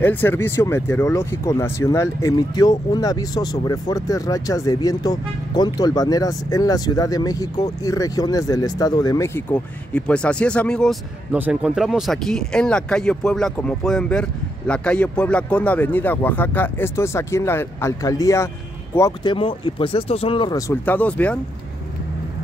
El Servicio Meteorológico Nacional emitió un aviso sobre fuertes rachas de viento con tolvaneras en la Ciudad de México y regiones del Estado de México. Y pues así es amigos, nos encontramos aquí en la calle Puebla, como pueden ver, la calle Puebla con Avenida Oaxaca. Esto es aquí en la alcaldía Cuauhtémoc y pues estos son los resultados, vean,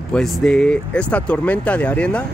pues de esta tormenta de arena.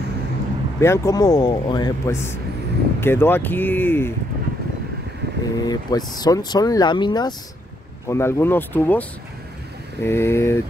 Vean cómo eh, pues quedó aquí pues son, son láminas con algunos tubos eh,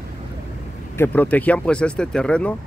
que protegían pues este terreno.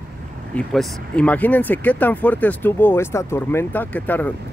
Y pues imagínense qué tan fuerte estuvo esta tormenta, qué,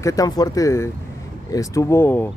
qué tan fuerte estuvo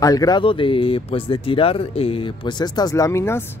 al grado de pues de tirar eh, pues estas láminas.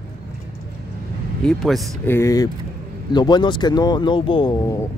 Y pues lo bueno es que no, no hubo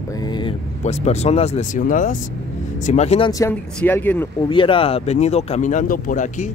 pues personas lesionadas ¿Se imaginan si, alguien hubiera venido caminando por aquí?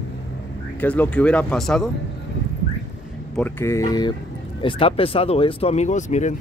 ¿Qué es lo que hubiera pasado? Porque está pesado esto, amigos, miren.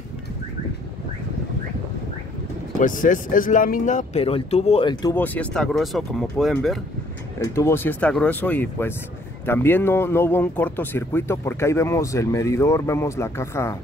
Pues es, lámina, pero el tubo, el tubo sí está grueso, como pueden ver. El tubo sí está grueso y pues también no, hubo un cortocircuito porque ahí vemos el medidor, vemos la caja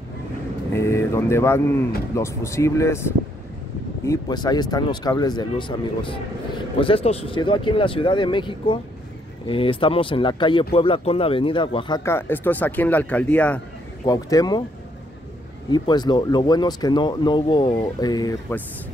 eh, donde van los fusibles, y pues ahí están los cables de luz amigos. Pues esto sucedió aquí en la Ciudad de México. Eh, estamos en la calle Puebla con avenida Oaxaca. Esto es aquí en la alcaldía Cuauhtémoc. Y pues lo, bueno es que no, no hubo eh, pues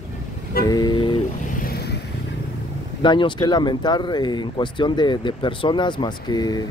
eh, daños que lamentar en cuestión de personas más que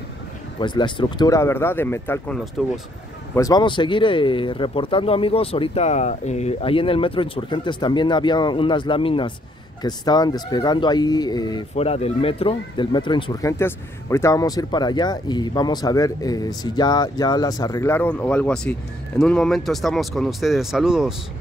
pues la estructura verdad de metal con los tubos pues vamos a seguir eh, reportando amigos, ahorita eh, ahí en el Metro Insurgentes también había unas láminas que se estaban despegando ahí eh, fuera del metro, del Metro Insurgentes. Ahorita vamos a ir para allá y vamos a ver si ya, ya las arreglaron o algo así. En un momento estamos con ustedes, saludos.